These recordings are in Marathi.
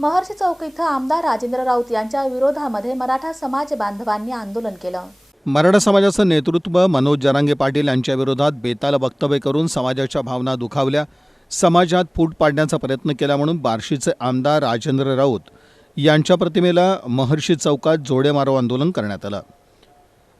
महर्षी चौक इथं आमदार राजेंद्र राऊत यांच्या विरोधामध्ये मराठा समाज बांधवांनी आंदोलन केलं. मराठा समाजाचं नेतृत्व मनोज जरांगे पाटील यांच्या विरोधात बेताल वक्तव्य करून समाजाच्या भावना दुखावल्या. समाजात फूट पाडण्याचा प्रयत्न केला म्हणून बार्शीचे आमदार राजेंद्र राऊत यांच्या प्रतिमेला महर्षी चौकात जोडे मारो आंदोलन करण्यात आलं.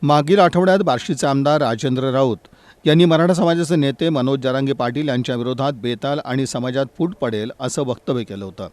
मागील आठवड्यात बार्शीचे आमदार राजेंद्र राऊत यांनी मराठा समाजाचे नेते मनोज जरांगे पाटील यांच्या विरोधात बेताल आणि समाजात फूट पडेल असं वक्तव्य केलं होतं.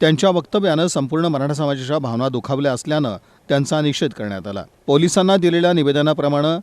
त्यांच्या वक्तव्यानं संपूर्ण मराठा समाजाच्या भावना दुखावल्या असल्यानं त्यांचा निषेध करण्यात आला. पोलिसांना दिलेल्या निवेदनाप्रमाणे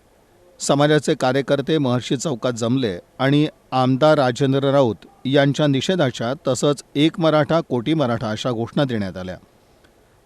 समाजाचे कार्यकर्ते महर्षी चौकात जमले आणि आमदार राजेंद्र राऊत यांच्या निषेधाच्या तसंच एक मराठा कोटी मराठा अशा घोषणा देण्यात आल्या.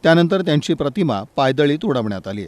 त्यानंतर त्यांची प्रतिमा पायदळीत उडवण्यात आली.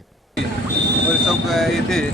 चौक येथे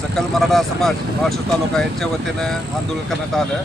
सकल मराठा समाज महाराष्ट्र तालुका यांच्या वतीनं आंदोलन करण्यात आलं.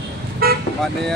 माननीय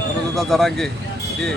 मनोजदा जरांगे हे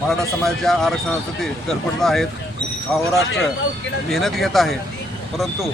मराठा समाजाच्या आरक्षणासाठी धडपडत आहेत. अहोराष्ट्र मेहनत घेत आहे. परंतु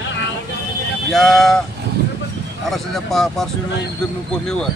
या आरक्षणाच्या पा पार्श्वभूमीवर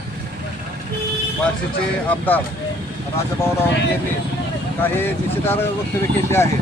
बार्शीचे आमदार राजाभाऊराव यांनी काही निश्चितार वक्तव्य केले आहे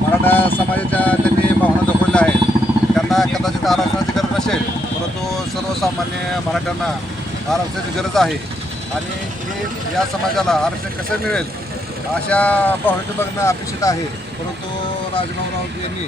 मराठा समाजाच्या त्यांनी भावना दखडल्या आहेत. त्यांना कदाचित आरक्षणाची गरज नसेल परंतु सर्वसामान्य मराठ्यांना आरक्षणाची गरज आहे. आणि हे या समाजाला आरक्षण कसं मिळेल? अशा भावनेतून बघणं अपेक्षित आहे. परंतु राजभाऊराव यांनी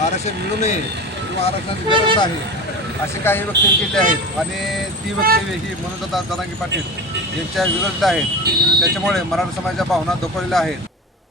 आरक्षण मिळू नये किंवा आरक्षणाची गरज आहे असे काही वक्तव्य केले आहेत. आणि ती वक्तव्य ही मनोजदा जरांगी पाटील यांच्या विरुद्ध आहेत. त्याच्यामुळे मराठा समाजाच्या भावना दुखवलेल्या आहेत.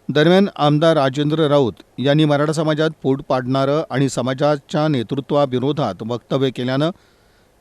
दरम्यान आमदार राजेंद्र राऊत यांनी मराठा समाजात फूट पाडणारं आणि समाजाच्या नेतृत्वाविरोधात वक्तव्य केल्यानं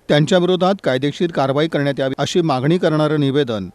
त्यांच्याविरोधात कायदेशीर कारवाई करण्यात यावी अशी मागणी करणारं निवेदन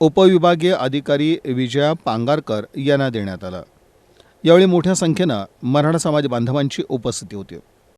उपविभागीय अधिकारी विजया पांगारकर यांना देण्यात आलं. यावेळी मोठ्या संख्येनं मराठा समाज बांधवांची उपस्थिती होती.